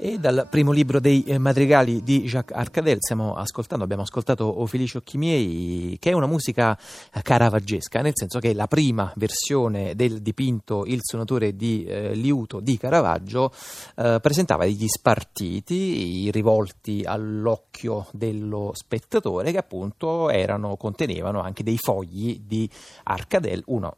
E dal primo libro dei eh, madrigali di Jacques Arcadel stiamo ascoltando, abbiamo ascoltato O Felici Occhi Miei, che è una musica eh, caravaggesca, nel senso che la prima versione del dipinto Il suonatore di eh, liuto di Caravaggio eh, presentava degli spartiti rivolti all'occhio dello spettatore che appunto erano, contenevano anche dei fogli di Arcadel. Uno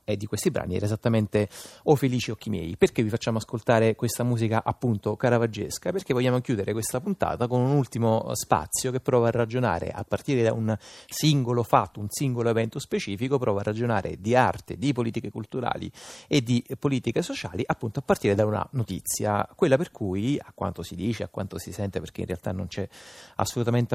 di questi brani era esattamente O Felici Occhi Miei. Perché vi facciamo ascoltare questa musica appunto caravaggesca? America perché vogliamo chiudere questa puntata con un ultimo spazio che prova a ragionare a partire da un singolo fatto, un singolo evento specifico, prova a ragionare di arte, di politiche culturali e di politiche sociali appunto a partire da una notizia, quella per cui a quanto si dice, a quanto si sente perché in realtà non c'è assolutamente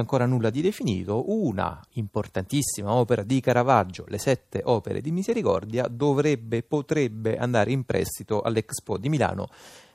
ancora nulla di definito, una importantissima opera di Caravaggio, le sette opere di misericordia, dovrebbe, potrebbe andare in prestito all'Expo di Milano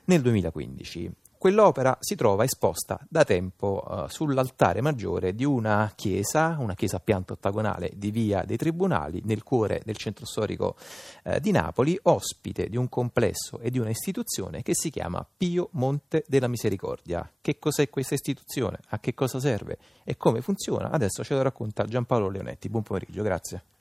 nel 2015. Quell'opera si trova esposta da tempo uh, sull'altare maggiore di una chiesa, una chiesa a pianta ottagonale di Via dei Tribunali, nel cuore del centro storico uh, di Napoli, ospite di un complesso e di una istituzione che si chiama Pio Monte della Misericordia. Che cos'è questa istituzione? A che cosa serve? E come funziona? Adesso ce lo racconta Giampaolo Leonetti. Buon pomeriggio, grazie.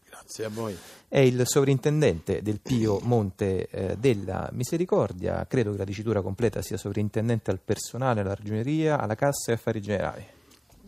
Grazie a voi. È il sovrintendente del Pio Monte eh, della Misericordia, credo che la dicitura completa sia sovrintendente al personale, alla ragioneria, alla cassa e affari generali.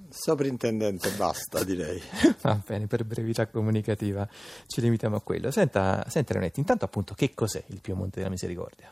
Sovrintendente basta, direi. Va bene, per brevità comunicativa ci limitiamo a quello. Senta, senta Renetti, intanto appunto che cos'è il Pio Monte della Misericordia?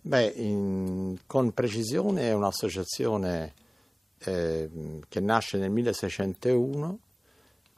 Beh, in, con precisione è un'associazione eh, che nasce nel 1601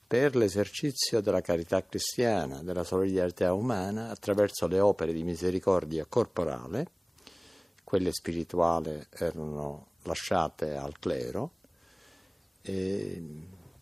per l'esercizio della carità cristiana, della solidarietà umana attraverso le opere di misericordia corporale, quelle spirituali erano lasciate al clero,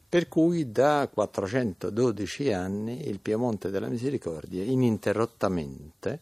per cui da 412 anni il Piemonte della Misericordia ininterrottamente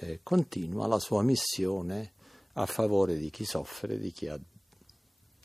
eh, continua la sua missione a favore di chi soffre, di chi ha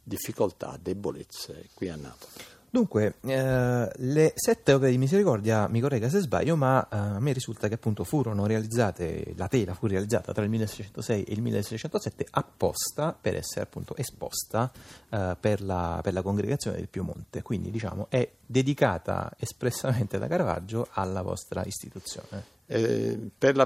difficoltà, debolezze qui a Napoli. Dunque, eh, le sette opere di misericordia, mi corregga se sbaglio, ma eh, a me risulta che appunto furono realizzate, la tela fu realizzata tra il 1606 e il 1607 apposta per essere appunto esposta eh, per, la, per, la, congregazione del Piemonte, quindi diciamo è dedicata espressamente da Caravaggio alla vostra istituzione. Eh, per la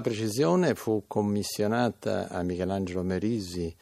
precisione fu commissionata a Michelangelo Merisi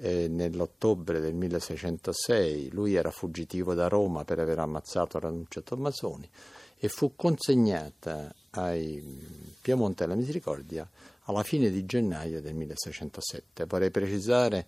eh, nell'ottobre del 1606, lui era fuggitivo da Roma per aver ammazzato Ranuccio Tommasoni e fu consegnata ai Piemonte della Misericordia alla fine di gennaio del 1607. Vorrei precisare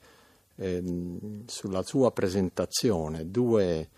ehm, sulla sua presentazione due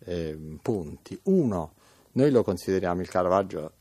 ehm, punti. Uno, noi lo consideriamo il Caravaggio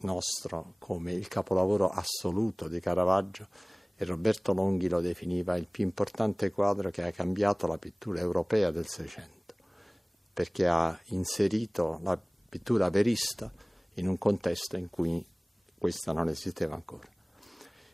nostro come il capolavoro assoluto di Caravaggio e Roberto Longhi lo definiva il più importante quadro che ha cambiato la pittura europea del Seicento, perché ha inserito la pittura verista in un contesto in cui questa non esisteva ancora.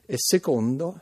E secondo,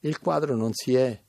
il quadro non si è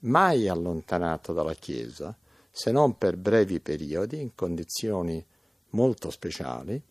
mai allontanato dalla Chiesa, se non per brevi periodi, in condizioni molto speciali,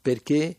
perché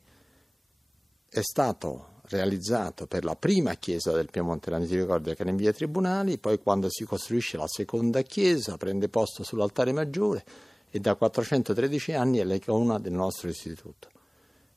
è stato realizzato per la prima chiesa del Piemonte della Misericordia che era in via Tribunali, poi quando si costruisce la seconda chiesa prende posto sull'altare maggiore e da 413 anni è l'icona del nostro istituto.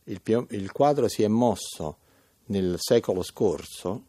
Il, il, quadro si è mosso nel secolo scorso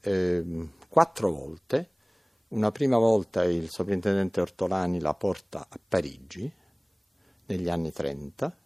eh, quattro volte, una prima volta il sovrintendente Ortolani la porta a Parigi negli anni 30,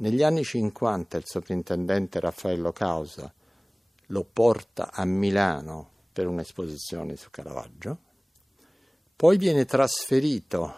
negli anni 50 il sovrintendente Raffaello Causa lo porta a Milano per un'esposizione su Caravaggio, poi viene trasferito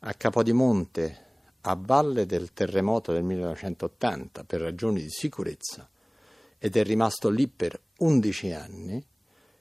a Capodimonte a valle del terremoto del 1980 per ragioni di sicurezza ed è rimasto lì per 11 anni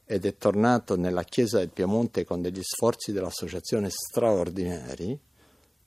ed è tornato nella chiesa del Piemonte con degli sforzi dell'associazione straordinari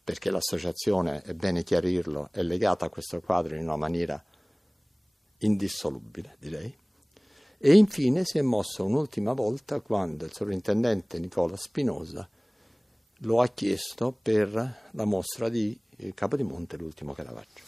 perché l'associazione, è bene chiarirlo, è legata a questo quadro in una maniera indissolubile, direi. E infine si è mosso un'ultima volta quando il sovrintendente Nicola Spinosa lo ha chiesto per la mostra di Capodimonte, l'ultimo Caravaggio.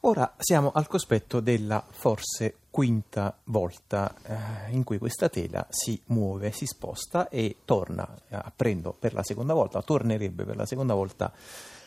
Ora siamo al cospetto della forse quinta volta eh, in cui questa tela si muove, si sposta e torna, eh, apprendo per la seconda volta, tornerebbe per la seconda volta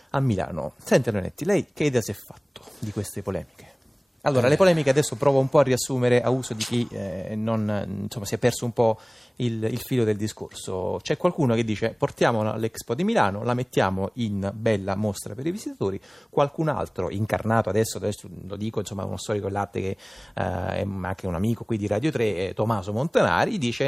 a Milano. Senti Leonetti, lei che idea si è fatto di queste polemiche? Allora, le polemiche adesso provo un po' a riassumere a uso di chi eh, non, insomma, si è perso un po' il, il, filo del discorso. C'è qualcuno che dice portiamola all'Expo di Milano, la mettiamo in bella mostra per i visitatori, qualcun altro, incarnato adesso, adesso lo dico, insomma, uno storico dell'arte che eh, è anche un amico qui di Radio 3, eh, Tommaso Montanari, dice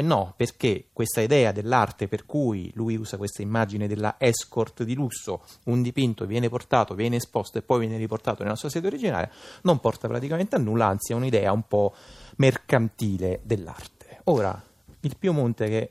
no, perché questa idea dell'arte per cui lui usa questa immagine della escort di lusso, un dipinto viene portato, viene esposto e poi viene riportato nella sua sede originaria, non porta praticamente a nulla, anzi è un'idea un po' mercantile dell'arte. Ora, il Piemonte che,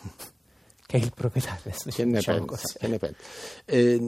che è il proprietario. Che ne diciamo pensa? Che ne pensa? Eh,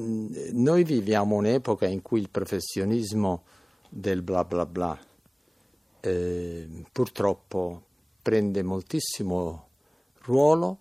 noi viviamo un'epoca in cui il professionismo del bla bla bla eh, purtroppo prende moltissimo ruolo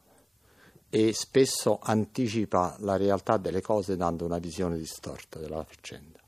e spesso anticipa la realtà delle cose dando una visione distorta della faccenda.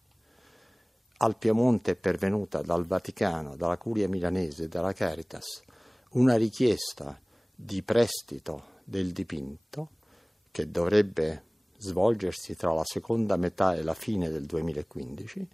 Al Piemonte è pervenuta dal Vaticano, dalla Curia milanese, dalla Caritas, una richiesta di prestito del dipinto che dovrebbe svolgersi tra la seconda metà e la fine del 2015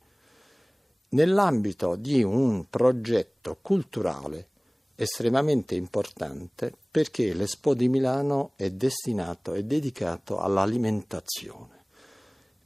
nell'ambito di un progetto culturale estremamente importante perché l'Expo di Milano è destinato e dedicato all'alimentazione.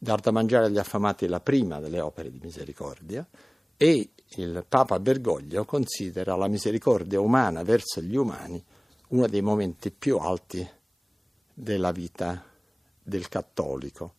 Dar da mangiare agli affamati è la prima delle opere di misericordia e il Papa Bergoglio considera la misericordia umana verso gli umani uno dei momenti più alti della vita del cattolico.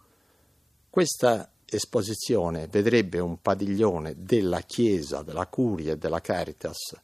Questa esposizione vedrebbe un padiglione della Chiesa, della Curia e della Caritas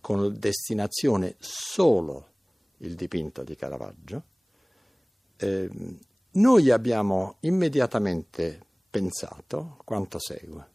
con destinazione solo il dipinto di Caravaggio. Eh, noi abbiamo immediatamente pensato quanto segue.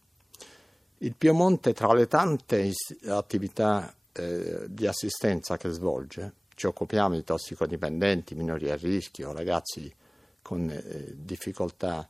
Il Piemonte, tra le tante attività eh, di assistenza che svolge, ci occupiamo di tossicodipendenti, minori a rischio, ragazzi con eh, difficoltà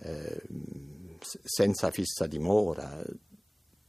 eh, senza fissa dimora.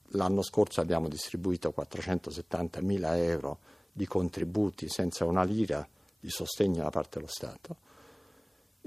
L'anno scorso abbiamo distribuito 470 mila euro di contributi senza una lira di sostegno da parte dello Stato.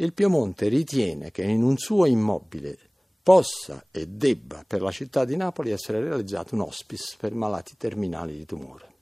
Il Piemonte ritiene che in un suo immobile possa e debba per la città di Napoli essere realizzato un hospice per malati terminali di tumore.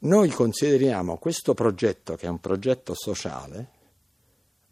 Noi consideriamo questo progetto, che è un progetto sociale,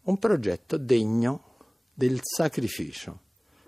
un progetto degno del sacrificio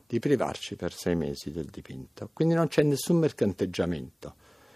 di privarci per sei mesi del dipinto. Quindi non c'è nessun mercanteggiamento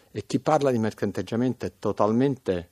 e chi parla di mercanteggiamento è totalmente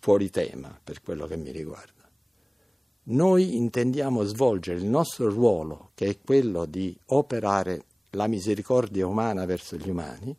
fuori tema per quello che mi riguarda. Noi intendiamo svolgere il nostro ruolo, che è quello di operare la misericordia umana verso gli umani,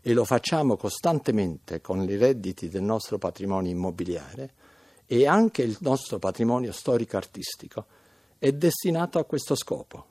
e lo facciamo costantemente con i redditi del nostro patrimonio immobiliare e anche il nostro patrimonio storico-artistico è destinato a questo scopo.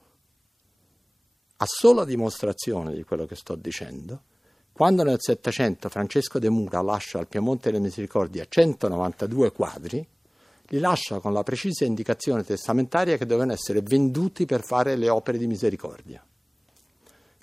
A sola dimostrazione di quello che sto dicendo, quando nel Settecento Francesco de Mura lascia al Piemonte delle Misericordia 192 quadri, li lascia con la precisa indicazione testamentaria che devono essere venduti per fare le opere di misericordia.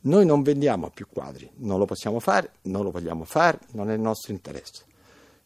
Noi non vendiamo più quadri, non lo possiamo fare, non lo vogliamo fare, non è il nostro interesse.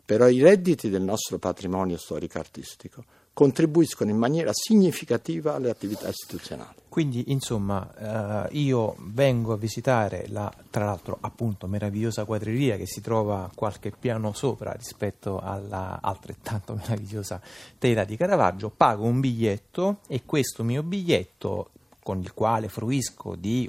Però i redditi del nostro patrimonio storico-artistico contribuiscono in maniera significativa alle attività istituzionali. Quindi, insomma, eh, io vengo a visitare la, tra l'altro, appunto, meravigliosa quadreria che si trova qualche piano sopra rispetto alla altrettanto meravigliosa tela di Caravaggio, pago un biglietto e questo mio biglietto con il quale fruisco di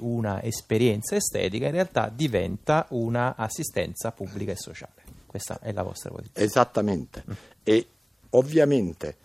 una esperienza estetica, in realtà diventa una assistenza pubblica e sociale. Questa è la vostra posizione. Esattamente. Mm. E ovviamente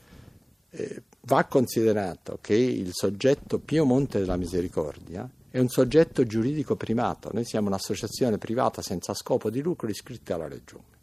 eh, va considerato che il soggetto Pio Monte della Misericordia è un soggetto giuridico privato. Noi siamo un'associazione privata senza scopo di lucro iscritta alla Regione.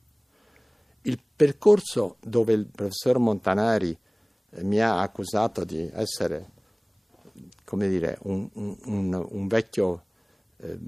Il percorso dove il professor Montanari eh, mi ha accusato di essere come dire, un, un, un vecchio eh,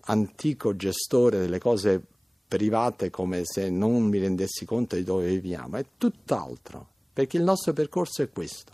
antico gestore delle cose private come se non mi rendessi conto di dove viviamo, è tutt'altro, perché il nostro percorso è questo.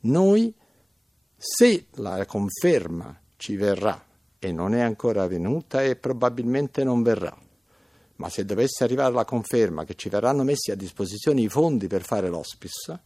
Noi Se la conferma ci verrà e non è ancora venuta e probabilmente non verrà, ma se dovesse arrivare la conferma che ci verranno messi a disposizione i fondi per fare l'hospice,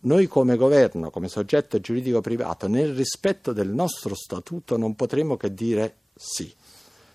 noi come governo, come soggetto giuridico privato, nel rispetto del nostro statuto non potremo che dire sì.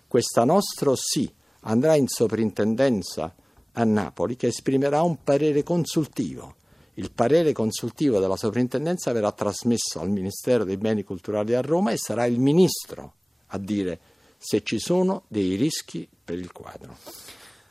Questo nostro sì andrà in soprintendenza a Napoli che esprimerà un parere consultivo. Il parere consultivo della soprintendenza verrà trasmesso al Ministero dei Beni Culturali a Roma e sarà il Ministro a dire se ci sono dei rischi per il quadro.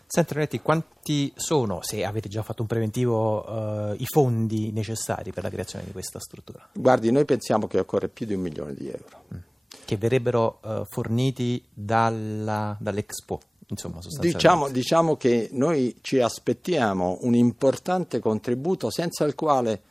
Senta Renetti, quanti sono, se avete già fatto un preventivo, eh, i fondi necessari per la creazione di questa struttura? Guardi, noi pensiamo che occorre più di un milione di euro. Mm. Che verrebbero eh, forniti dalla, dall'Expo? Insomma, diciamo, diciamo che noi ci aspettiamo un importante contributo senza il quale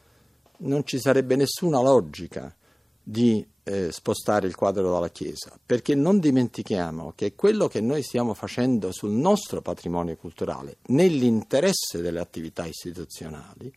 non ci sarebbe nessuna logica di eh, spostare il quadro dalla Chiesa, perché non dimentichiamo che quello che noi stiamo facendo sul nostro patrimonio culturale, nell'interesse delle attività istituzionali,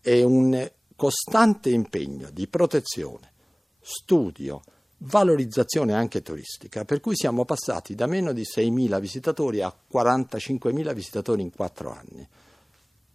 è un costante impegno di protezione, studio, valorizzazione anche turistica, per cui siamo passati da meno di 6.000 visitatori a 45.000 visitatori in quattro anni.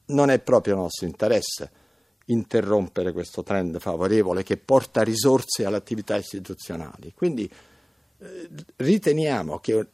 Non è proprio nostro interesse interrompere questo trend favorevole che porta risorse alle attività istituzionali. Quindi eh, riteniamo che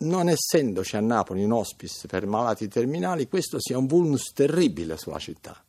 non essendoci a Napoli un hospice per malati terminali, questo sia un vulnus terribile sulla città.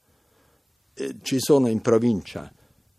Eh, ci sono in provincia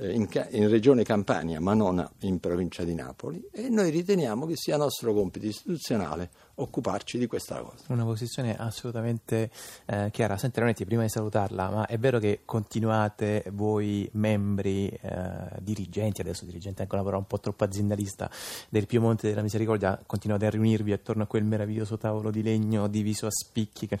in, in, regione Campania, ma non in provincia di Napoli, e noi riteniamo che sia nostro compito istituzionale occuparci di questa cosa. Una posizione assolutamente eh, chiara. Senti, Lonetti, prima di salutarla, ma è vero che continuate voi membri, eh, dirigenti, adesso dirigente è anche una parola un po' troppo aziendalista, del Piemonte della Misericordia, continuate a riunirvi attorno a quel meraviglioso tavolo di legno diviso a spicchi che a un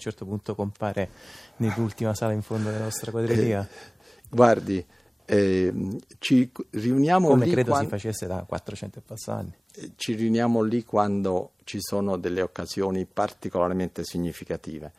certo punto compare nell'ultima sala in fondo della nostra quadreria? Eh, guardi, eh, ci riuniamo come lì credo quando, si facesse da 400 e passa anni. Eh, ci riuniamo lì quando ci sono delle occasioni particolarmente significative.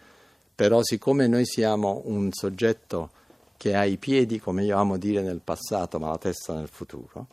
Però siccome noi siamo un soggetto che ha i piedi, come io amo dire nel passato, ma la testa nel futuro,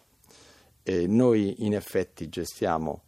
eh, noi in effetti gestiamo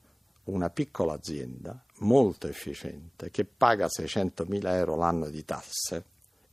una piccola azienda molto efficiente che paga 600.000 euro l'anno di tasse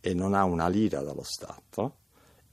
e non ha una lira dallo Stato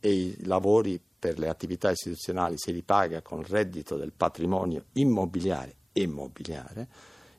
e i lavori per le attività istituzionali se li paga con il reddito del patrimonio immobiliare e immobiliare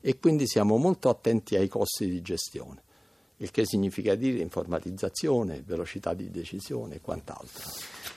e quindi siamo molto attenti ai costi di gestione, il che significa dire informatizzazione, velocità di decisione e quant'altro.